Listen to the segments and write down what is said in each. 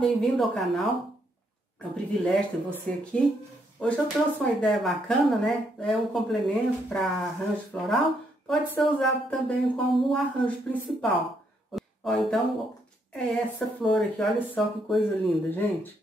Bem-vindo ao canal, é um privilégio ter você aqui. Hoje eu trouxe uma ideia bacana, né? É um complemento para arranjo floral, pode ser usado também como arranjo principal. Ó, então, é essa flor aqui, olha só que coisa linda, gente.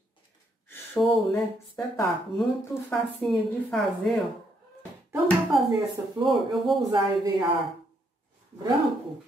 Show, né? Espetáculo, muito facinho de fazer, ó. Então, para fazer essa flor, eu vou usar EVA branco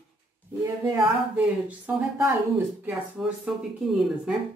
e EVA verde. São retalhinhos, porque as flores são pequeninas, né?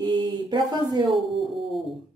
E para fazer o, o,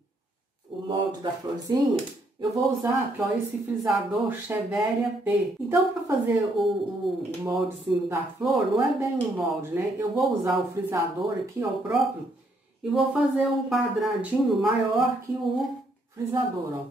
o, molde da florzinha, eu vou usar aqui, ó, esse frisador Cheveria P. Então, para fazer o, o, o, moldezinho da flor, não é bem um molde, né? Eu vou usar o frisador aqui, ó, o próprio, e vou fazer um quadradinho maior que o frisador, ó.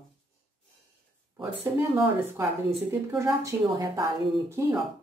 Pode ser menor esse quadrinho aqui, porque eu já tinha o retalhinho aqui, ó.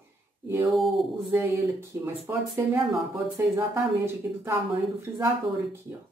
E eu usei ele aqui, mas pode ser menor, pode ser exatamente aqui do tamanho do frisador aqui, ó.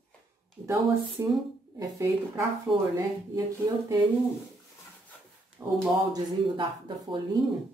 Então, assim, é feito pra flor, né? E aqui eu tenho o moldezinho da, da folhinha.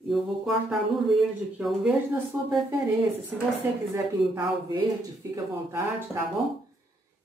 E eu vou cortar no verde aqui, ó. O verde da sua preferência. Se você quiser pintar o verde, fica à vontade, tá bom?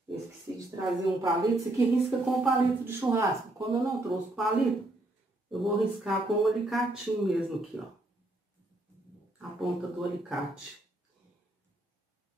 Eu esqueci de trazer um palito. Isso aqui risca com o palito de churrasco. Como eu não trouxe palito, eu vou riscar com o alicatinho mesmo aqui, ó. A ponta do alicate.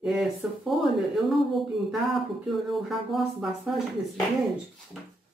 Essa folha eu não vou pintar, porque eu, já gosto bastante desse verde.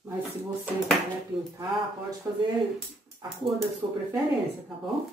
Mas se você quiser pintar, pode fazer a cor da sua preferência, tá bom?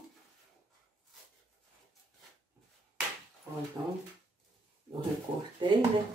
Ó, então, eu recortei, né?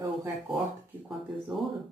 eu recorto aqui com a tesoura.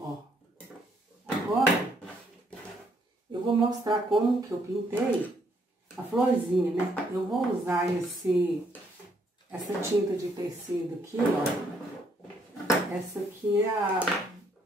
Ó, agora eu vou mostrar como que eu pintei a florzinha, né? Eu vou usar esse, essa tinta de tecido aqui, ó. Essa aqui é a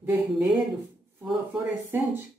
vermelho fluorescente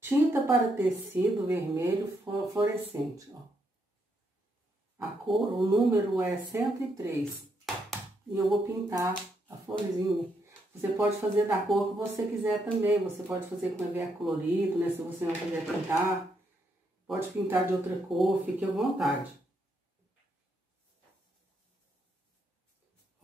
Tinta para tecido vermelho fluorescente, ó. A cor, o número é 103. E eu vou pintar a florzinha. Você pode fazer da cor que você quiser também. Você pode fazer com EVA colorido, né? Se você não quiser pintar. Pode pintar de outra cor, fique à vontade.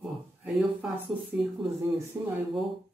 Ó, aí eu faço um círculozinho assim, ó, e vou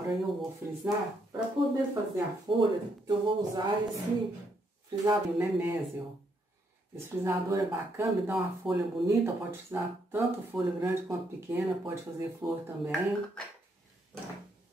Agora eu vou frisar. Para poder fazer a folha, eu vou usar esse frisador, né, Mésio. Esse frisador é bacana, me dá uma folha bonita, pode usar tanto folha grande quanto pequena, pode fazer flor também.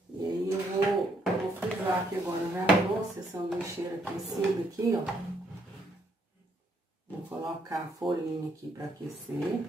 E aí eu vou, eu vou frisar aqui agora, vou sessão de lixeira aquecida aqui, ó. Vou colocar a folhinha aqui para aquecer.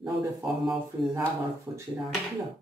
Não deformar o frisado na hora que for tirar aqui, ó.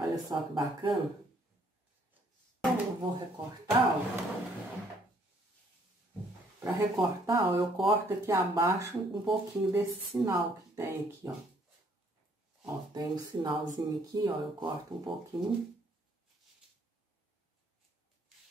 Olha só que bacana. Eu vou recortar, ó. Para recortar, ó, eu corto aqui abaixo um pouquinho desse sinal que tem aqui, ó. Ó, tem um sinalzinho aqui, ó, eu corto um pouquinho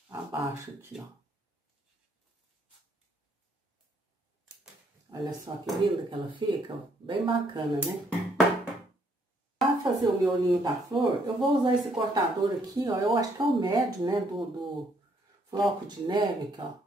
abaixo aqui, ó. Olha só que linda que ela fica, ó. bem bacana, né? fazer o miolinho da flor, eu vou usar esse cortador aqui, ó. Eu acho que é o médio, né, do, do floco de neve aqui, ó.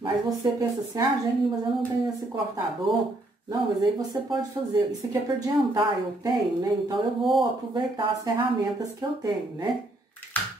Mas você pensa assim, ah, gente, mas eu não tenho esse cortador. Não, mas aí você pode fazer. Isso aqui é para adiantar, eu tenho, né? Então, eu vou aproveitar as ferramentas que eu tenho, né?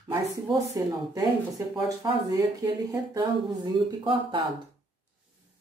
Mas se você não tem, você pode fazer aquele retângulozinho picotado.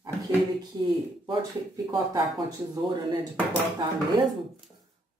Aquele que pode picotar com a tesoura, né? De picotar mesmo.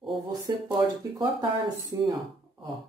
Ou você pode picotar assim, ó, ó.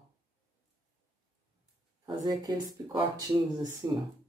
Fazer aqueles picotinhos assim, ó.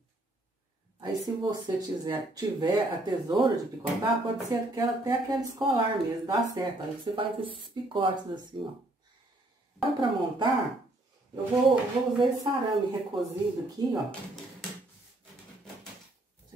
Aí, se você tiver, tiver a tesoura de picotar, pode ser aquela, até aquela escolar mesmo, dá certo. Aí você faz esses picotes assim, ó. Agora, pra montar, eu vou, vou usar esse arame recozido aqui, ó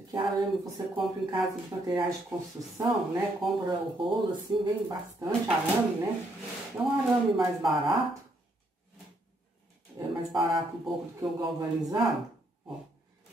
que arame você compra em casa de materiais de construção, né? Compra o rolo, assim, vem bastante arame, né? É um arame mais barato. É mais barato um pouco do que o galvanizado.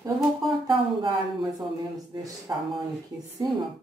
Eu vou cortar um galho mais ou menos desse tamanho aqui em cima.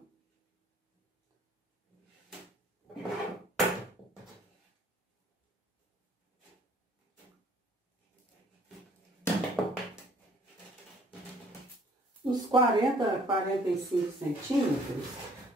Uns 40, 45 centímetros,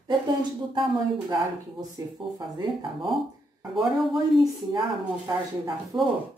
depende do tamanho do galho que você for fazer, tá bom? Agora eu vou iniciar a montagem da flor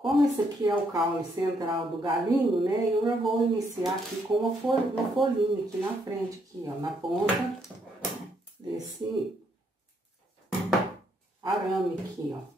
como esse aqui é o caule central do galinho, né? Eu já vou iniciar aqui com uma, folha, uma folhinha aqui na frente, aqui, ó, na ponta desse arame aqui, ó.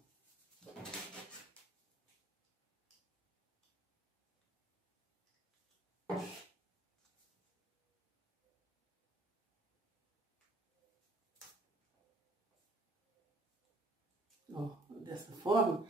Ó, dessa forma.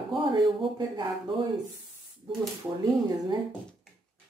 Agora, eu vou pegar dois, duas folhinhas, né?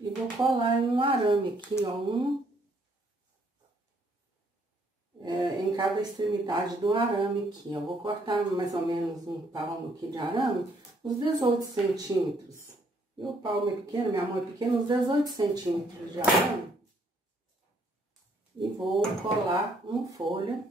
E vou colar em um arame aqui, ó, um é, em cada extremidade do arame aqui. Eu vou cortar mais ou menos um palmo aqui de arame, uns 18 centímetros. Meu palmo é pequeno, minha mão é pequena, uns 18 centímetros de arame. E vou colar uma folha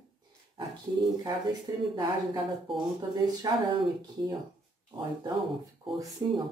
aqui em cada extremidade, em cada ponta desse arame aqui, ó. Ó, então, ficou assim, ó.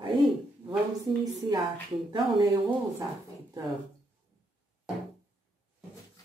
Aí, vamos iniciar aqui, então, né? Eu vou usar a fita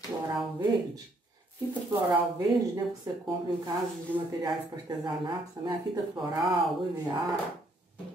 floral verde. Fita floral verde, né? Você compra em casas de materiais para artesanato também. A fita floral, o EVA,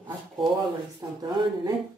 a cola instantânea, né?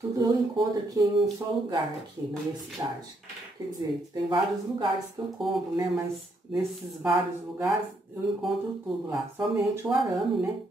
Tudo eu encontro aqui em um só lugar, aqui na minha cidade. Quer dizer, tem vários lugares que eu compro, né? Mas nesses vários lugares eu encontro tudo lá. Somente o arame, né?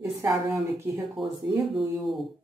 Esse arame aqui recozido e o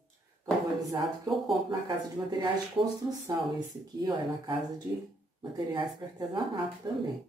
galvanizado que eu compro na casa de materiais de construção. Esse aqui, ó, é na casa de materiais para artesanato também.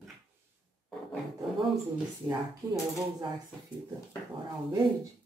Então, vamos iniciar aqui, ó. Eu vou usar essa fita floral verde.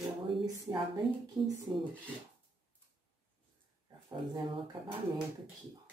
Eu vou iniciar bem aqui em cima, aqui, ó fazendo o acabamento aqui, ó.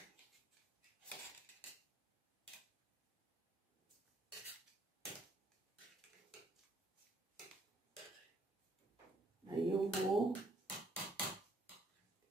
Aí eu vou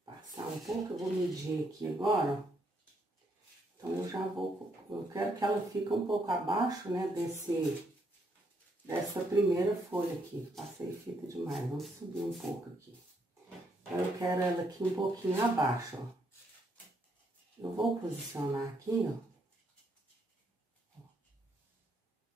passar um pouco, eu vou medir aqui agora, Então, eu já vou, eu quero que ela fique um pouco abaixo, né, desse, dessa primeira folha aqui. Passei fita demais, vamos subir um pouco aqui. Eu quero ela aqui um pouquinho abaixo, ó. Eu vou posicionar aqui, ó.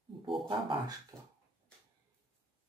Um pouco abaixo ó.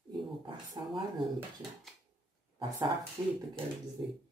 E vou passar o arame aqui, ó. Passar a fita, quero dizer.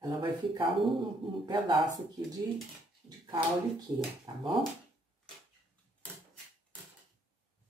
Ela vai ficar um, um pedaço aqui de, de caule aqui, ó, tá bom?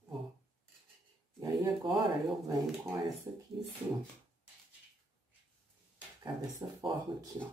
Ó. E aí, agora, eu venho com essa aqui, assim, ó ficar dessa forma aqui, ó.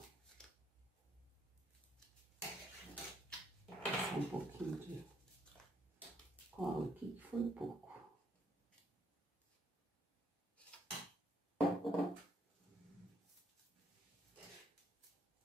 Passar um pouquinho de cola aqui, que foi pouco.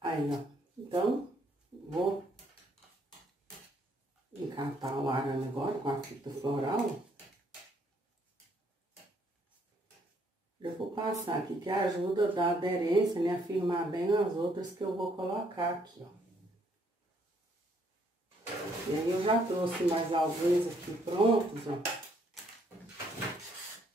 Aí, ó. Então, vou encartar o arame agora com a fita floral. Eu vou passar aqui, que ajuda a dar aderência, né? Afirmar bem as outras que eu vou colocar aqui, ó. E aí, eu já trouxe mais alguns aqui prontos, ó.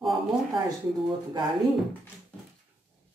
Ó, a montagem do outro galinho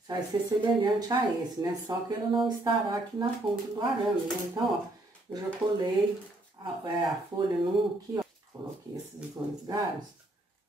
vai ser semelhante a esse, né? Só que ele não estará aqui na ponta do arame, né? Então, ó, eu já colei a, é, a folha num aqui, ó. Coloquei esses dois galhos.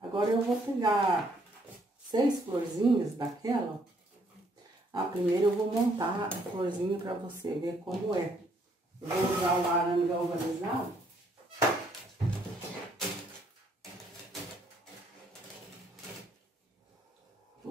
Agora, eu vou pegar seis florzinhas daquela, ó. Ah, primeiro eu vou montar a florzinha pra você ver como é. Eu vou usar o arame galvanizado.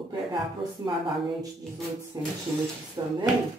pegar aproximadamente 18 centímetros também,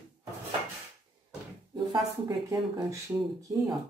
eu faço um pequeno ganchinho aqui, ó.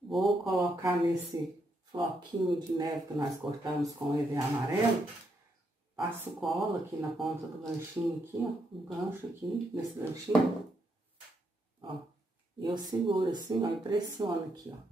Vou colocar nesse floquinho de neve que nós cortamos com ele amarelo. Passo cola aqui na ponta do ganchinho aqui, ó. Um gancho aqui, nesse ganchinho. Ó. E eu seguro assim, ó, e pressiono aqui, ó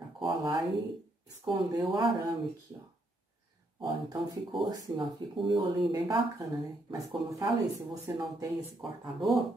pra colar e esconder o arame aqui, ó. Ó, então ficou assim, ó, fica um miolinho bem bacana, né? Mas como eu falei, se você não tem esse cortador,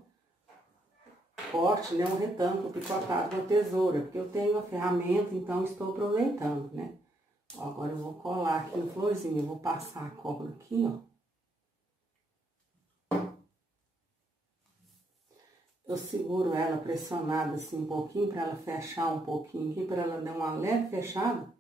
corte, né, um retângulo picotado com a tesoura, porque eu tenho a ferramenta, então estou aproveitando, né? Ó, agora eu vou colar aqui no florzinho, eu vou passar a cola aqui, ó. Eu seguro ela pressionada assim um pouquinho, para ela fechar um pouquinho aqui, para ela dar uma leve fechada.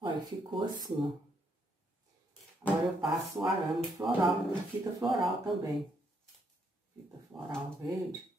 Olha, ficou assim, ó. Agora eu passo o arame floral, fita floral também. Fita floral verde.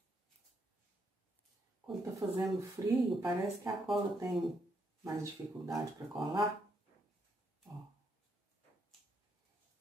Quando tá fazendo frio, parece que a cola tem mais dificuldade para colar. Ó.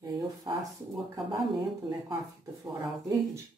E aí eu faço o acabamento, né, com a fita floral verde.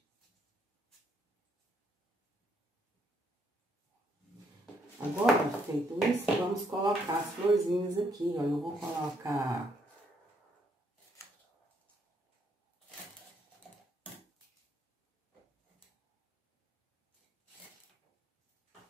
Agora, feito isso, vamos colocar as florzinhas aqui, ó. Eu vou colocar...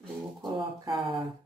Eu vou colocar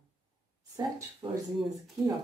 sete florzinhas aqui, ó.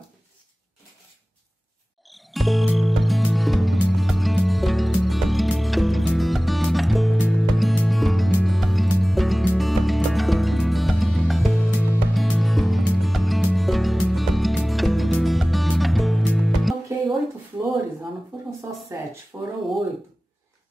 foram só sete, foram oito.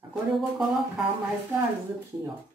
Agora eu vou colocar mais galhos aqui, ó.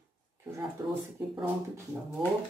Eu já trouxe aqui pronto aqui, ó. Vou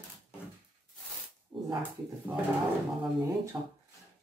usar a fita floral novamente, ó.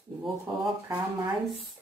E vou colocar mais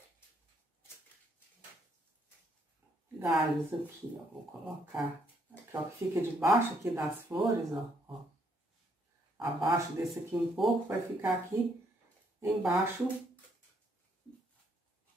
galhos aqui, ó. Vou colocar aqui, ó, que fica debaixo aqui das flores, ó, ó. Abaixo desse aqui um pouco, vai ficar aqui embaixo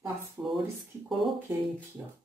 das flores que coloquei aqui, ó.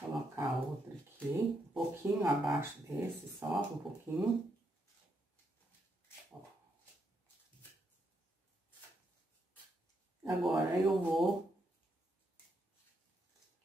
Colocar outra aqui, um pouquinho abaixo desse, só um pouquinho. Agora, eu vou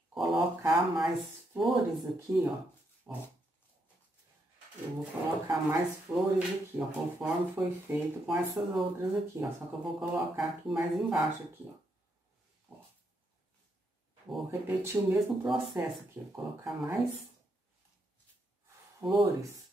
colocar mais flores aqui, ó, ó. Eu vou colocar mais flores aqui, ó, conforme foi feito com essas outras aqui, ó. Só que eu vou colocar aqui mais embaixo, aqui, ó. Vou repetir o mesmo processo aqui, ó. Colocar mais flores.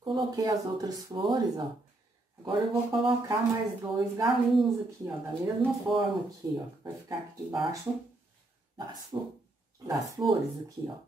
Coloquei as outras flores, ó. Agora eu vou colocar mais dois galinhos aqui, ó, da mesma forma aqui, ó, que vai ficar aqui debaixo das, das flores aqui, ó.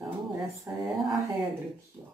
Então, essa é a regra aqui, ó.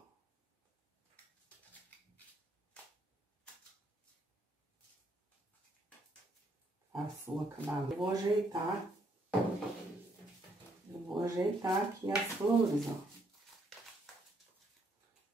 Faço o acabamento. Eu vou ajeitar, eu vou ajeitar aqui as flores, ó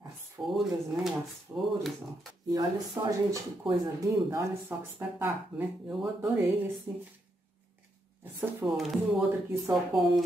as folhas, né, as flores, ó. E olha só, gente, que coisa linda, olha só que espetáculo, né? Eu adorei esse, essa flor. Um outro aqui só com,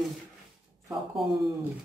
só com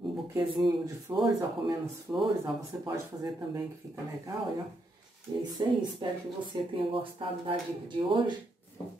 um, buquezinho de flores, ó, com menos flores, ó. Você pode fazer também, que fica legal, ó. E é isso aí, espero que você tenha gostado da dica de hoje.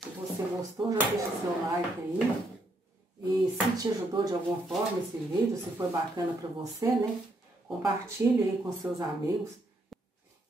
Se você gostou, já deixa seu like aí. E se te ajudou de alguma forma esse vídeo, se foi bacana para você, né? Compartilhe aí com seus amigos.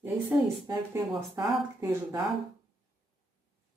E é isso aí, espero que tenha gostado, que tenha ajudado.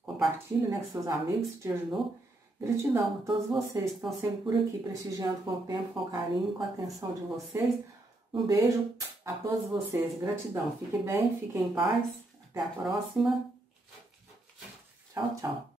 Compartilhe, né, com seus amigos, se te ajudou. Gratidão a todos vocês que estão sempre por aqui, prestigiando com o tempo, com o carinho, com a atenção de vocês. Um beijo a todos vocês. Gratidão. Fiquem bem, fiquem em paz. Até a próxima. Tchau, tchau.